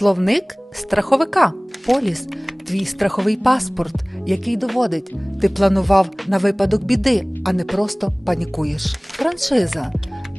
Словник страховика. Поліс твій страховий паспорт, який доводить, ти планував на випадок біди, а не просто панікуєш. Франшиза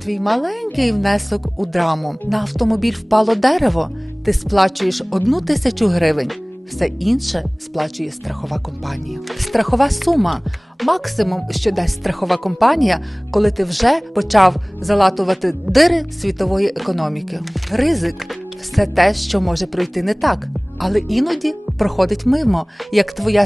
твій маленький внесок у драму. На автомобіль впало дерево, ти сплачуєш одну тисячу гривень. Все інше сплачує страхова компанія. Страхова сума максимум, що дасть страхова компанія, коли ти вже почав залатувати дири світової економіки. Ризик все те, що може пройти не так, але іноді проходить мимо, як твоя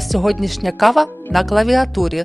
сьогоднішня кава на клавіатурі.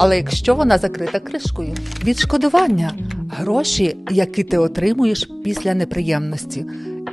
Але якщо вона закрита кришкою, відшкодування гроші, які ти отримуєш після неприємності.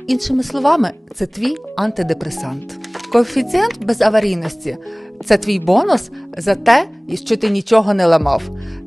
Іншими словами, це твій антидепресант. Коефіцієнт безаварійності це твій бонус за те, що ти нічого не ламав.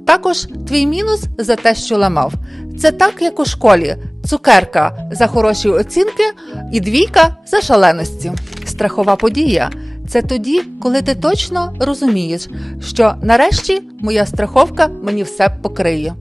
Також твій мінус за те, що ламав. Це так, як у школі: цукерка за хороші оцінки і двійка за шаленості. Страхова подія це тоді, коли ти точно розумієш, що нарешті моя страховка мені все покриє.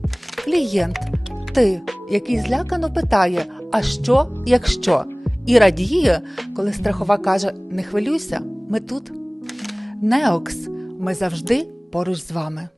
Клієнт, ти, який злякано питає, а що, якщо? І радіє, коли страхова каже: Не хвилюйся, ми тут. Неокс, ми завжди поруч з вами.